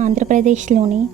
ఆంధ్రప్రదేశ్లోని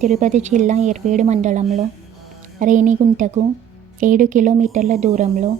తిరుపతి జిల్లా ఎర్వేడు మండలంలో రేణిగుంటకు ఏడు కిలోమీటర్ల దూరంలో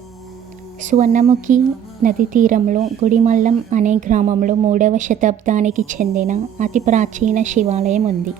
సువర్ణముఖి నది తీరంలో గుడిమల్లం అనే గ్రామంలో మూడవ శతాబ్దానికి చెందిన అతి ప్రాచీన శివాలయం ఉంది.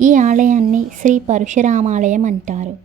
ఈ ఆలయాన్ని శ్రీ పరశురామాలయం అంటారు.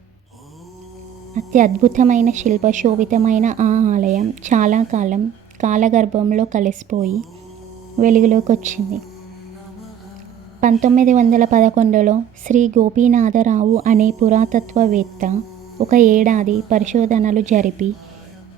అతి అద్భుతమైన శిల్పశోభితమైన ఆ ఆలయం చాలా కాలం కాలగర్భంలో కలిసిపోయి వెలుగులోకి వచ్చింది. పంతొమ్మిది వందల పదకొండులో శ్రీ గోపీనాథరావు అనే పురాతత్వవేత్త ఒక ఏడాది పరిశోధనలు జరిపి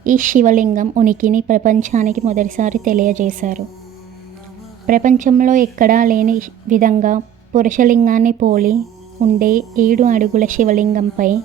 ఈ శివలింగం ఉనికిని ప్రపంచానికి మొదటిసారి తెలియజేశారు. ప్రపంచంలో ఎక్కడా లేని విధంగా పురుషలింగాన్ని పోలి ఉండే ఏడు అడుగుల శివలింగంపై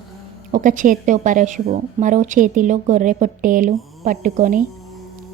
ఒక చేత్తో పరశువు మరో చేతిలో గొర్రె పొట్టేలు పట్టుకొని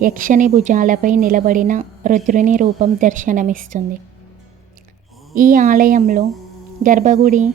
యక్షని భుజాలపై నిలబడిన రుద్రుని రూపం దర్శనమిస్తుంది. ఈ ఆలయంలో గర్భగుడి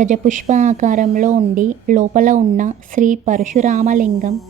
గజపుష్ప ఆకారంలో ఉండి లోపల ఉన్న శ్రీ పరశురామలింగం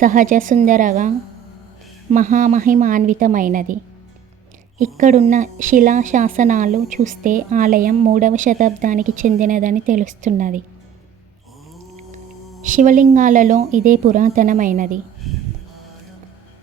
సహజ సుందరగా మహామహిమాన్వితమైనది. ఇక్కడున్న శిలా శాసనాలు చూస్తే ఆలయం మూడవ శతాబ్దానికి చెందినదని తెలుస్తున్నది. శివలింగాలలో ఇదే పురాతనమైనది.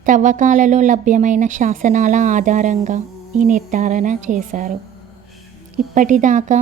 తవ్వకాలలో లభ్యమైన శాసనాల ఆధారంగా ఈ నిర్ధారణ చేశారు. ఇప్పటిదాకా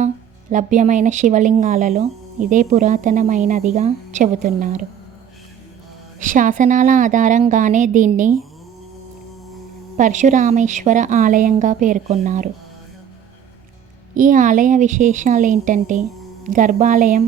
లభ్యమైన శివలింగాలలో ఇదే పురాతనమైనదిగా చెబుతున్నారు. శాసనాల ఆధారంగానే దీన్ని పరశురామేశ్వర ఆలయంగా పేర్కొన్నారు. ఈ ఆలయ విశేషాలు ఏంటంటే గర్భాలయం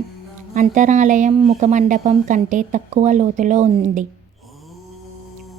అంతరాలయం ముఖమండపం కంటే తక్కువ లోతులో ఉంది.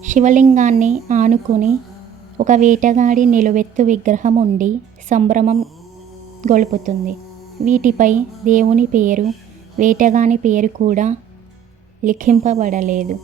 శివలింగాన్ని ఆనుకుని ఒక వేటగాడి నిలువెత్తు విగ్రహం ఉండి సంభ్రమం గొలుపుతుంది. వీటిపై దేవుని పేరు వేటగాని పేరు కూడా లిఖింపబడలేదు.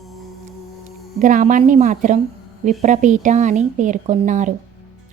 గ్రామాన్ని మాత్రం విప్రపీఠ అని పేర్కొన్నారు.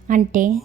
అంటే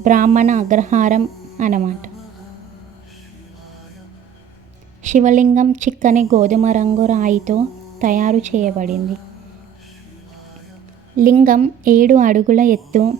బ్రాహ్మణ అగ్రహారం అన్నమాట. శివలింగం చిక్కని గోధుమ రంగు రాయితో తయారు చేయబడింది. లింగం ఏడు అడుగుల ఎత్తు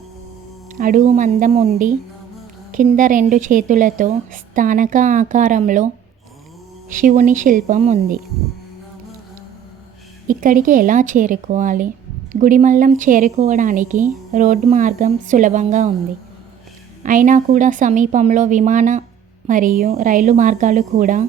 అడుగు మందం ఉండి కింద రెండు చేతులతో స్థానక ఆకారంలో శివుని శిల్పం ఉంది. ఇక్కడికి ఎలా చేరుకోవాలి? గుడిమల్లం చేరుకోవడానికి రోడ్డు మార్గం సులభంగా ఉంది. అయినా కూడా సమీపంలో విమాన మరియు రైలు మార్గాలు కూడా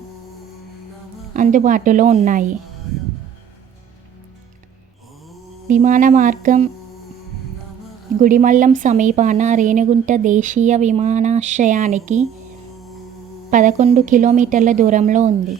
అందుబాటులో ఉన్నాయి. విమాన మార్గం గుడిమల్లం సమీపాన రేణిగుంట దేశీయ విమానాశ్రయానికి పదకొండు కిలోమీటర్ల దూరంలో ఉంది.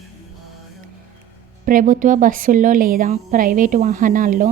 ప్రభుత్వ బస్సుల్లో లేదా ప్రైవేటు వాహనాల్లో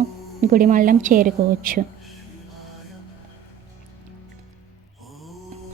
గుడిమల్లం చేరుకోవచ్చు.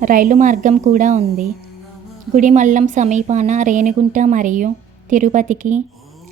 రైలు మార్గం కూడా ఉంది. గుడిమల్లం సమీపాన రేణిగుంట మరియు తిరుపతికి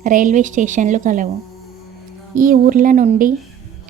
రైల్వే స్టేషన్లు కలవు. ఈ ఊర్ల నుండి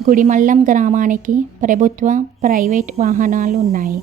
గుడిమల్లం గ్రామానికి ప్రభుత్వ ప్రైవేట్ వాహనాలు ఉన్నాయి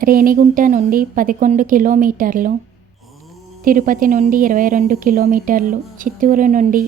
రేణిగుంట నుండి పదకొండు కిలోమీటర్లు తిరుపతి నుండి ఇరవై రెండు కిలోమీటర్లు చిత్తూరు నుండి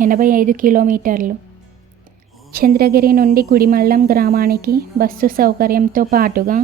ఎనభై ఐదు కిలోమీటర్లు చంద్రగిరి నుండి గుడిమల్లం గ్రామానికి బస్సు సౌకర్యంతో పాటుగా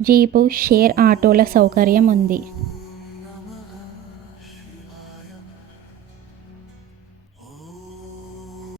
జీపు షేర్ ఆటోల సౌకర్యం ఉంది